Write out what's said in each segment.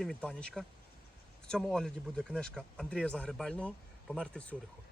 Всім вітанечка. В цьому огляді буде книжка Андрія Загребельного Померти в Цюриху.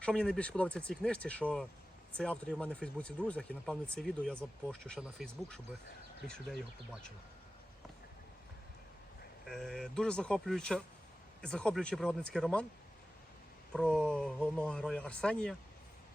Що мені найбільше подобається в цій книжці, що цей автор є в мене в Фейсбуці в друзях, і напевно це відео я запощу ще на Фейсбук, щоб більше людей його побачило. Е, дуже захоплююча, захоплюючий пригодницький роман про головного героя Арсенія,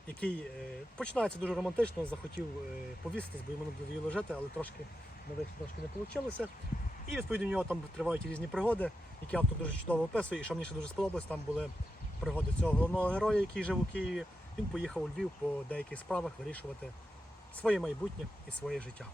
який е, починається дуже романтично, захотів е, повіситись, бо йому не надоїло жити, але трошки на трошки не вийшло. І відповідно у нього там тривають різні пригоди, які автор дуже чудово описує. І що мені ще дуже сподобалось, там були пригоди цього головного героя, який жив у Києві. Він поїхав у Львів по деяких справах вирішувати своє майбутнє і своє життя.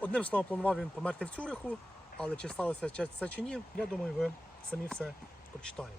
Одним словом, планував він померти в Цюриху, але чи сталося це- чи ні, я думаю, ви самі все прочитаєте.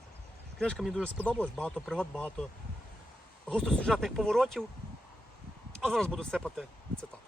Книжка мені дуже сподобалась, багато пригод, багато гостросюжетних поворотів. А зараз буду сипати цитатами.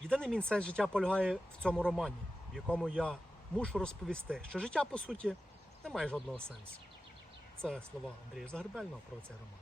Єдиний мій сенс життя полягає в цьому романі, в якому я мушу розповісти, що життя, по суті, не має жодного сенсу. Це слова Андрія Загребельного про цей роман.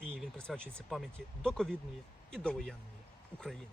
І він присвячується пам'яті доковідної і довоєнної України.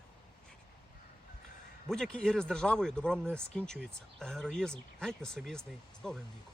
Будь-які ігри з державою добром не скінчуються, а героїзм геть несобізний з довгим віком.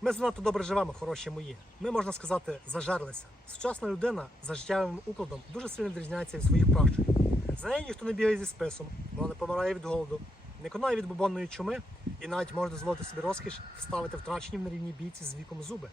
Ми занадто добре живемо, хороші мої. Ми, можна сказати, зажерлися. Сучасна людина за життєвим укладом дуже сильно відрізняється від своїх пращурів. За нею ніхто не бігає зі списом, вона не помирає від голоду, не конає від бубонної чуми і навіть може дозволити собі розкіш вставити втрачені в на рівні бійці з віком зуби.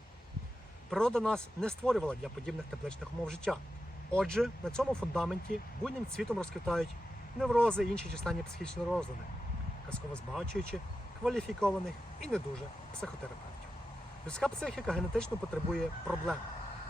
Природа нас не створювала для подібних тепличних умов життя. Отже, на цьому фундаменті буйним цвітом розквітають неврози і інші численні психічні розлади, казково збагачуючи кваліфікованих і не дуже психотерапевтів. Людська психіка генетично потребує проблем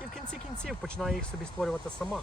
і в кінці кінців починає їх собі створювати сама,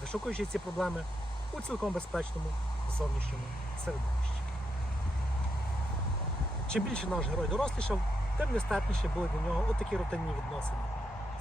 вишукуючи ці проблеми у цілком безпечному зовнішньому середовищі. Чим більше наш герой дорослішав, тим нестерпніші були для нього отакі рутинні відносини.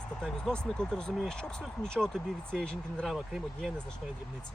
Статеві зносини, коли ти розумієш, що абсолютно нічого тобі від цієї жінки не треба, крім однієї незначної дрібниці.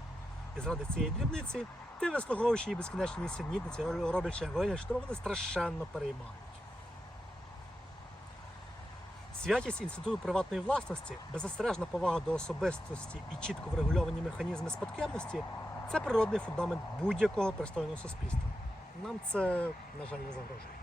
І заради цієї дрібниці ти вислуговуєш її безкінечні нісенітниці, роблячи вигляд, що вони страшенно переймають. Святість інституту приватної власності, беззастережна повага до особистості і чітко врегульовані механізми спадківності це природний фундамент будь-якого пристойного суспільства. Нам це, на жаль, не загрожує.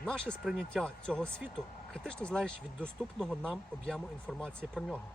Наше сприйняття цього світу критично залежить від доступного нам об'єму інформації про нього.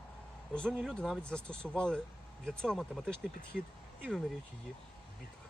Розумні люди навіть застосували для цього математичний підхід і вимірюють її в бітах.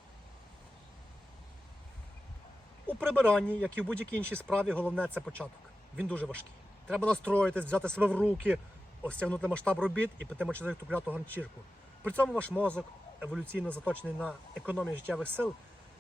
У прибиранні, як і в будь-якій іншій справі, головне це початок. Він дуже важкий. Треба настроїтись, взяти себе в руки, осягнути масштаб робіт і піти мочити ту кляту ганчірку. При цьому ваш мозок, еволюційно заточений на економію життєвих сил,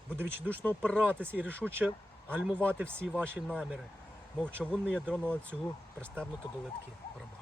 буде відчайдушно опиратися і рішуче гальмувати всі ваші наміри, мов човунне ядро на ланцюгу пристебнуто до литки раба.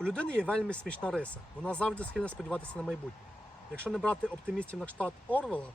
У людини є вельми смішна риса. Вона завжди схильна сподіватися на майбутнє. Якщо не брати оптимістів на кштат Орвела,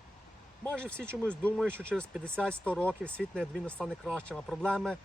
майже всі чомусь думають, що через 50-100 років світ неодмінно стане кращим, а проблеми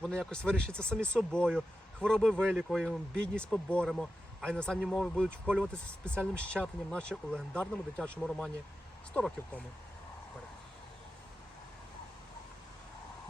вони якось вирішаться самі собою, хвороби вилікуємо, бідність поборемо, а іноземні мови будуть вколюватися спеціальним щепленням, наче у легендарному дитячому романі 100 років тому.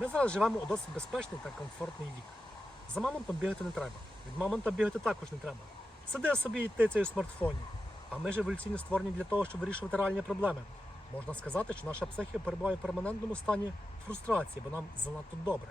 Ми зараз живемо у досить безпечний та комфортний вік. За мамонтом бігати не треба. Від мамонта бігати також не треба. Сиди собі і тицяй у смартфоні. А ми ж еволюційно створені для того, щоб вирішувати реальні проблеми. Можна сказати, що наша психіка перебуває в перманентному стані фрустрації, бо нам занадто добре.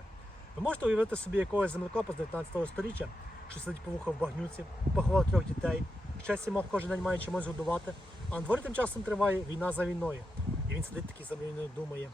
Ви можете уявити собі якогось землекопа з 19 століття, що сидить по вуха в багнюці, поховав трьох дітей, ще сімох кожен день має чимось годувати, а на дворі тим часом триває війна за війною. І він сидить такий за війною думає,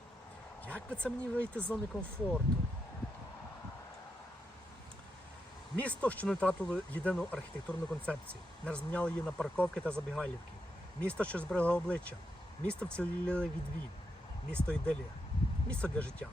як би це мені вийти з зони комфорту? Місто, що не втратило єдину архітектурну концепцію, не розміняли її на парковки та забігайлівки. Місто, що зберегло обличчя, місто вціліле від війн, місто ідилія, місто для життя,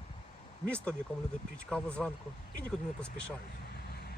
місто, в якому люди п'ють каву зранку і нікуди не поспішають.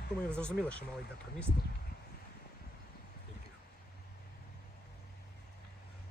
Думаю, ви зрозуміли, що мова йде про місто.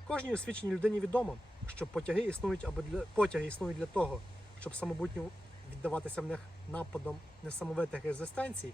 Кожній освіченій людині відомо, що потяги існують або для потяги існують для того, щоб самобутньо віддаватися в них нападом несамовитих екзистенцій,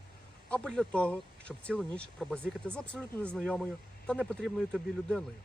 або для того, щоб цілу ніч пробазікати з абсолютно незнайомою та непотрібною тобі людиною,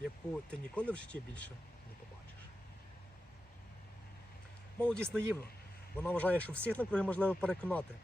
яку ти ніколи в житті більше не побачиш. Молодість наївна. Вона вважає, що всіх навкруги можливо переконати.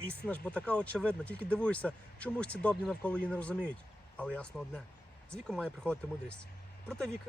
Істина ж бо така очевидна, тільки дивуєшся, чому ж ці добні навколо її не розуміють. Але ясно одне: З віком має приходити мудрість. Проте вік,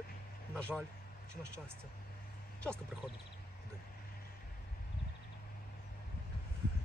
на жаль, чи на щастя, часто приходить один.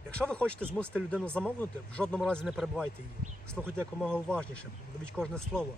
Якщо ви хочете змусити людину замовкнути, в жодному разі не перебивайте її. Слухайте якомога уважніше, ловіть кожне слово.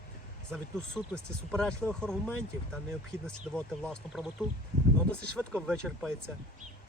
За відну сутності суперечливих аргументів та необхідності доводити власну правоту, воно досить швидко вичерпається,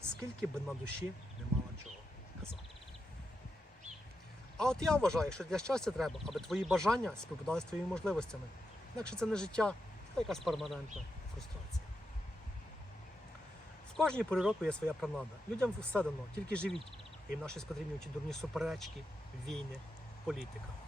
скільки би на душі не мала чого казати. А от я вважаю, що для щастя треба, аби твої бажання співпадали з твоїми можливостями. Інакше це не життя, це якась перманентна фрустрація. В кожній порі року є своя принада. Людям все дано, тільки живіть. Їм на щось потрібні ті дурні суперечки, війни, політика.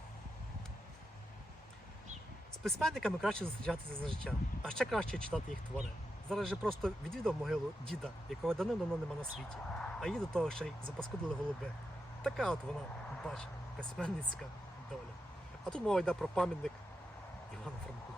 Письменниками краще зустрічатися за життя, а ще краще читати їх твори. Зараз же просто відвідав могилу діда, якого давно-давно нема на світі, а їй до того ще й запаскудили голуби. Така от вона, бач, письменницька доля. А тут мова йде про пам'ятник Івану Франку.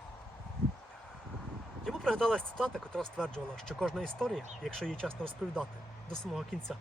Йому пригадалась цитата, котра стверджувала, що кожна історія, якщо її чесно розповідати, до самого кінця,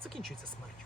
закінчується смертю.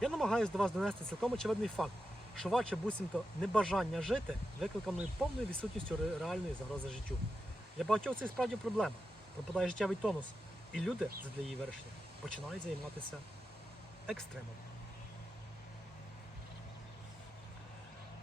Я намагаюся до вас донести цілком очевидний факт, що ваше буцімто небажання жити викликаною повною відсутністю реальної загрози життю. Для багатьох це справді проблема. Пропадає життєвий тонус, і люди задля її вирішення починають займатися екстремом.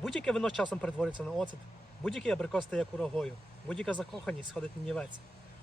Будь-яке вино з часом перетворюється на оцет, будь-який абрикос стає курагою, будь-яка закоханість сходить на нівець,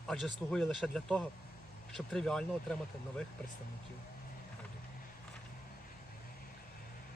адже слугує лише для того, щоб тривіально отримати нових представників.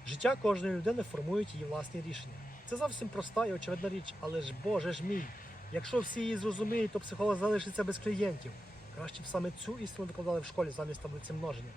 Життя кожної людини формують її власні рішення. Це зовсім проста і очевидна річ, але ж Боже ж мій, якщо всі її зрозуміють, то психолог залишиться без клієнтів. Краще б саме цю істину викладали в школі замість таблиці множення.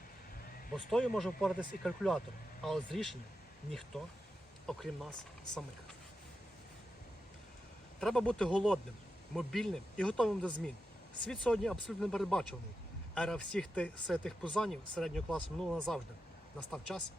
Бо з тою може впоратись і калькулятор, а от з рішенням ніхто, окрім нас самих. Треба бути голодним, мобільним і готовим до змін. Світ сьогодні абсолютно непередбачуваний. Ера всіх тих ситих пузанів середнього класу минула назавжди. Настав час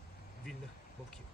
вільних вовків.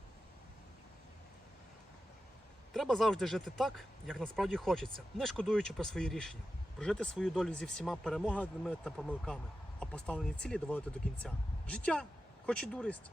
Треба завжди жити так, як насправді хочеться, не шкодуючи про свої рішення, прожити свою долю зі всіма перемогами та помилками, а поставлені цілі доводити до кінця. Життя, хоч і дурість,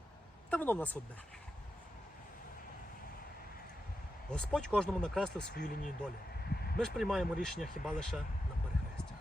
та воно в нас одне. Господь кожному накреслив свою лінію долі. Ми ж приймаємо рішення хіба лише на перехрестях.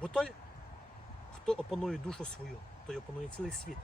Бо той, хто опанує душу свою, той опанує цілий світ.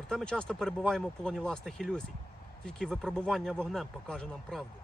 Проте ми часто перебуваємо в полоні власних ілюзій. Тільки випробування вогнем покаже нам правду.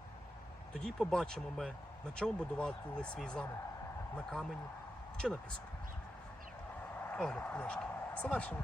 Тоді побачимо ми, на чому будувати свій замок на камені чи на піску. Огляд книжки. Завершено.